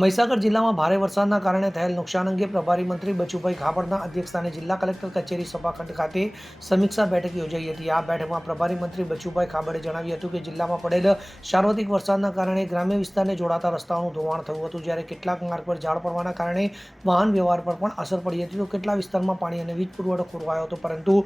મહીસાગર જિલ્લામાં ભારે વરસાદના કારણે થયેલ નુકસાન અંગે પ્રભારી મંત્રી બચુભાઈ ખાબડના અધ્યક્ષસ્થાને જિલ્લા કલેક્ટર કચેરી સભાખંડ ખાતે સમીક્ષા બેઠક યોજાઈ હતી. આ બેઠકમાં પ્રભારી મંત્રી બચુભાઈ ખાબડે જણાવ્યું હતું કે જિલ્લામાં પડેલ સાર્વત્રિક વરસાદના કારણે ગ્રામ્ય વિસ્તારને જોડાતા રસ્તાઓનું ધોવાણ થયું હતું. જ્યારે કેટલાક માર્ગ પર ઝાડ પડવાના કારણે વાહન વ્યવહાર પર પણ અસર પડી હતી. તો કેટલા વિસ્તારમાં પાણી અને વીજ પુરવઠો ખોરવાયો હતો? પરંતુ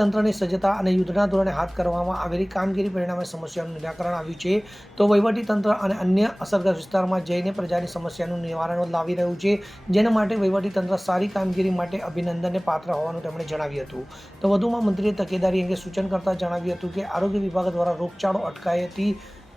તંત્રની સજ્જતા અને યુદ્ધના ધોરણે હાથ કરવામાં આવેલી કામગીરી પરિણામે સમસ્યાનું નિરાકરણ આવ્યું છે. તો તંત્ર અને અન્ય અસરગ્રસ્ત વિસ્તારમાં જઈને પ્રજાની સમસ્યાનું નિવારણ લાવી રહ્યું છે, જેના માટે વહીવટી તંત્ર સારી કામગીરી માટે અભિનંદનને પાત્ર હોવાનું તેમણે જણાવ્યું હતું. તો વધુમાં મંત્રીએ તકેદારી અંગે સૂચન કરતા જણાવ્યું હતું કે, આરોગ્ય વિભાગ દ્વારા રોગચાળો અટકાયતી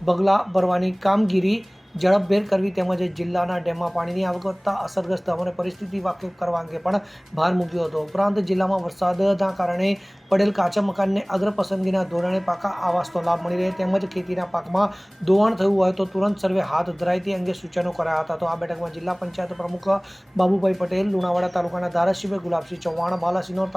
પગલાં ભરવાની કામગીરી ઝડપભેર કરવી તેમજ જિલ્લાના ડેમમાં પાણીની આવક વધતા અસરગ્રસ્ત અને પરિસ્થિતિ વાકેફ કરવા અંગે પણ ભાર મૂક્યો હતો. ઉપરાંત જિલ્લામાં વરસાદના કારણે પડેલ કાચા મકાનને અગ્ર પસંદગીના ધોરણે પાકા આવાસનો લાભ મળી રહે તેમજ ખેતીના પાકમાં ધોવાણ થયું હોય તો તુરંત સર્વે હાથ ધરાય તે અંગે સૂચનો કરાયા હતા. તો આ બેઠકમાં જિલ્લા પંચાયત પ્રમુખ બાબુભાઈ પટેલ, લુણાવાડા તાલુકાના ધારાસભ્ય ગુલાબસિંહ ચૌહાણ, બાલાસિનોર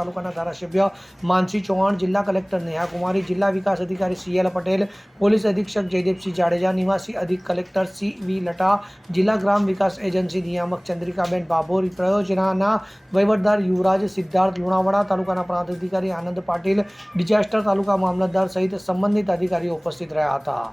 તાલુકાના ધારાસભ્ય માનસિંહ ચૌહાણ, જિલ્લા કલેક્ટર નેહા કુમારી જિલ્લા વિકાસ અધિકારી સી એલ પટેલ, પોલીસ અધિક્ષક જયદેવસિંહ જાડેજા, નિવાસી અધિક કલેક્ટર સી વી લટા જિલ્લા ગ્રામ વિકાસ એજન્સી નિયામક ચંદ્રિકાબેન બાબોર પ્રયોજનાના વહીવટદાર યુવરાજ સિદ્ધાર્થ લુણાવાડા, તાલુકાના પ્રાંત અધિકારી આનંદ પાટીલ, ડિઝાસ્ટર તાલુકા મામલતદાર સહિત સંબંધિત અધિકારીઓ ઉપસ્થિત રહ્યા હતા.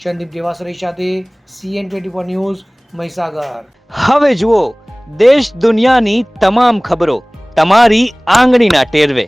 સંદીપ દેવાસરી સાથે સીએન ટ્વેન્ટી ન્યૂઝ, મહીસાગર. હવે જુઓ, દેશ દુનિયાની તમામ ખબરો તમારી આંગળીના ટેરવે.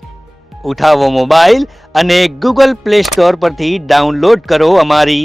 ઉઠાવો મોબાઈલ અને ગૂગલ પ્લે સ્ટોર પરથી ડાઉનલોડ કરો અમારી